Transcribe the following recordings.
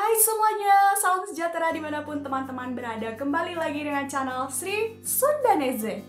Hai semuanya, salam sejahtera di mana pun teman-teman berada. Kembali lagi dengan channel Sri Sundanese.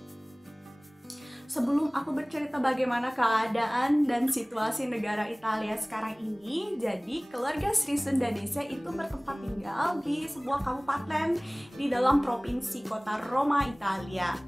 Sebelum aku bercerita bagaimana keadaan dan situasi negara Italia sekarang ini Jadi keluarga Sri Sundanese itu bertempat tinggal di sebuah kabupaten di dalam provinsi kota Roma, Italia.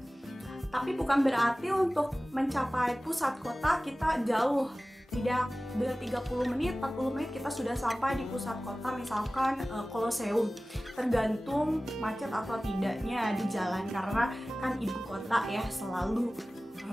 Tapi bukan berarti untuk mencapai pusat kota kita jauh tidak dengan 30 menit 40 menit kita sudah sampai di pusat kota misalkan uh, Colosseum tergantung macet atau tidaknya di jalan karena kan ibu kota ya selalu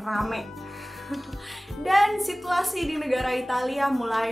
rame. Dan situasi di negara Italia mulai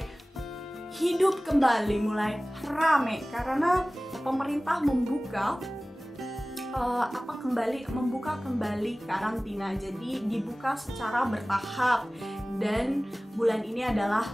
hidup kembali mulai rame karena pemerintah membuka uh, apa kembali membuka kembali karantina. Jadi dibuka secara bertahap. Dan bulan ini adalah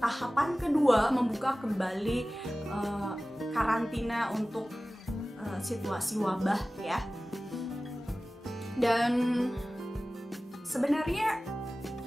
tahapan kedua membuka kembali uh, karantina untuk uh, situasi wabah ya. Dan sebenarnya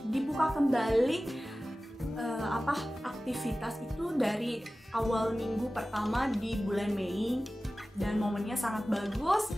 dibuka kembali uh, apa aktivitas itu dari awal minggu pertama di bulan Mei dan momennya sangat bagus.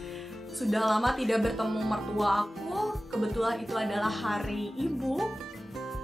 Sudah lama tidak bertemu mertua aku. Kebetulan itu adalah hari ibu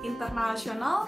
internasional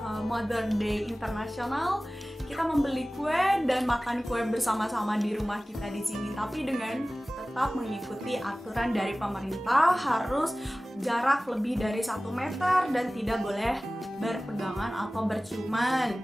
uh, Mother Day internasional. Kita membeli kue dan makan kue bersama-sama di rumah kita di sini. Tapi dengan tetap mengikuti aturan dari pemerintah harus jarak lebih dari satu meter dan tidak boleh berpegangan atau berciuman.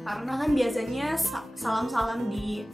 Karena kan biasanya salam-salam di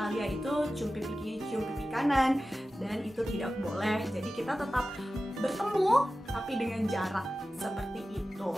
Italia itu cium pipi cium pipi kanan dan itu tidak boleh. Jadi kita tetap bertemu tapi dengan jarak seperti itu.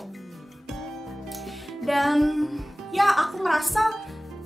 Dan ya aku merasa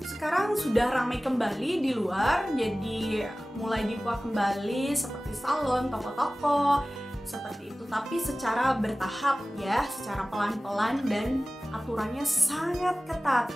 sekarang sudah ramai kembali di luar. Jadi mulai dibuka kembali seperti salon toko-toko seperti itu. Tapi secara bertahap ya secara pelan-pelan dan aturannya sangat ketat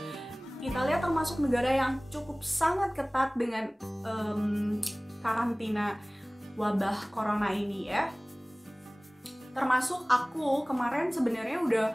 Italia termasuk negara yang cukup sangat ketat dengan um, karantina wabah corona ini ya. Termasuk aku kemarin sebenarnya udah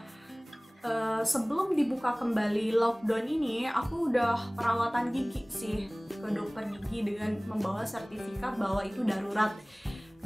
uh, sebelum dibuka kembali lockdown ini aku udah perawatan gigi sih ke dokter gigi dengan membawa sertifikat bahwa itu darurat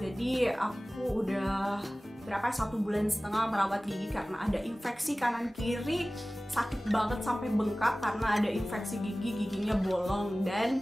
jadi aku udah berapa satu bulan setengah merawat gigi karena ada infeksi kanan kiri sakit banget sampai bengkak karena ada infeksi gigi giginya bolong dan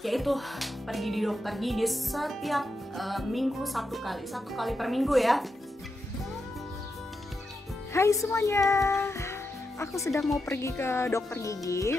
yaitu pergi di dokter gigi setiap uh, minggu satu kali satu kali per minggu ya Hai semuanya, aku sedang mau pergi ke dokter gigi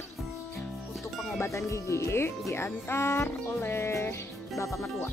untuk pengobatan gigi diantar oleh bapak mertua.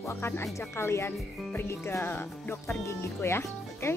Aku akan ajak kalian pergi ke dokter gigiku ya, oke? Okay?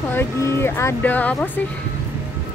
Lagi ada apa sih?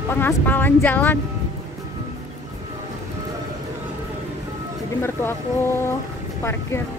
Pengaspalan jalan. Jadi mertuaku parkir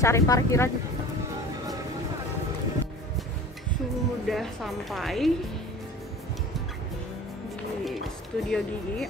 cari parkiran sudah sampai di studio gigi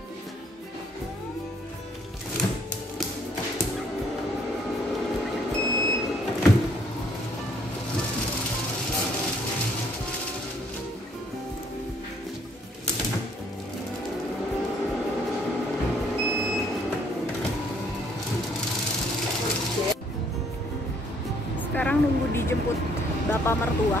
dijemput bapak mertua.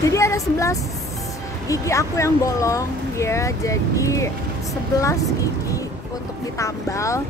Jadi ada 11 gigi aku yang bolong ya. Jadi 11 gigi untuk ditambal.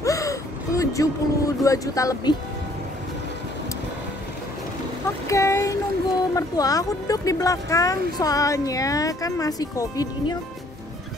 72 juta lebih. Oke, nunggu mertua aku duduk di belakang. Soalnya kan masih covid ini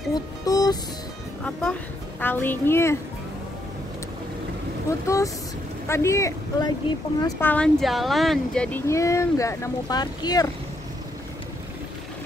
putus apa talinya putus. Tadi lagi pengaspalan jalan jadinya nggak nemu parkir.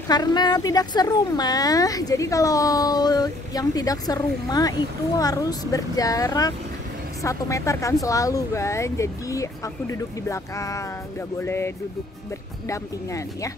Karena tidak serumah jadi kalau yang tidak serumah itu harus berjarak satu meter kan selalu kan. Jadi aku duduk di belakang nggak boleh duduk berdampingan ya.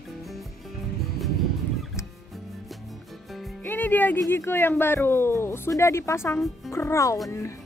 Ini dia gigiku yang baru sudah dipasang crown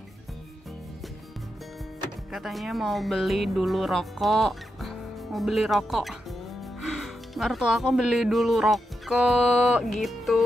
katanya mau beli dulu rokok. Mau beli rokok. Mertua aku beli dulu rokok gitu.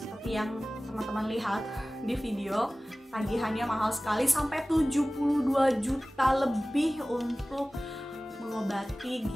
Seperti yang teman-teman lihat di video tagihannya mahal sekali sampai 72 juta lebih untuk mengobati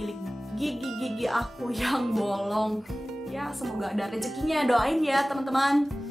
gigi-gigi aku yang bolong. Ya semoga ada rezekinya. Doain ya teman-teman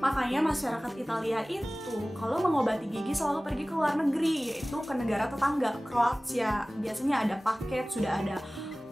Makanya masyarakat Italia itu kalau mengobati gigi selalu pergi ke luar negeri, yaitu ke negara tetangga, Kroasia. Biasanya ada paket, sudah ada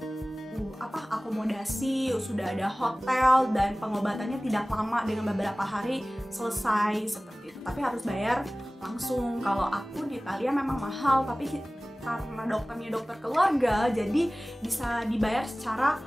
uh, apa akomodasi, sudah ada hotel dan pengobatannya tidak lama dengan beberapa hari selesai seperti itu. Tapi harus bayar langsung. Kalau aku di Italia memang mahal, tapi karena dokternya dokter keluarga, jadi bisa dibayar secara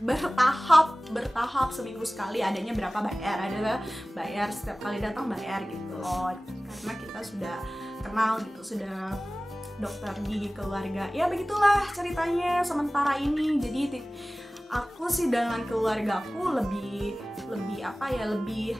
bertahap bertahap seminggu sekali adanya berapa bayar ada bayar setiap kali datang bayar gitu. Loh karena kita sudah kenal gitu sudah dokter gigi keluarga. Ya begitulah ceritanya sementara ini. Jadi aku sih dengan keluargaku lebih lebih apa ya lebih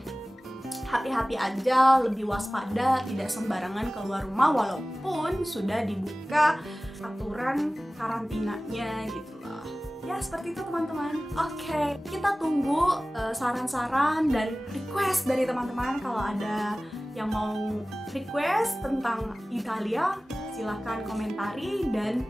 hati-hati aja, lebih waspada, tidak sembarangan keluar rumah walaupun sudah dibuka aturan karantinanya gitu loh. Ya seperti itu teman-teman. Oke okay, kita tunggu uh, saran-saran dan request dari teman-teman. Kalau ada yang mau request tentang Italia silahkan komentari dan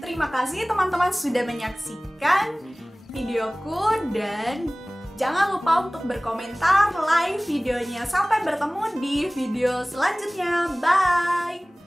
terima kasih teman-teman sudah menyaksikan videoku dan jangan lupa untuk berkomentar like videonya. Sampai bertemu di video selanjutnya. Bye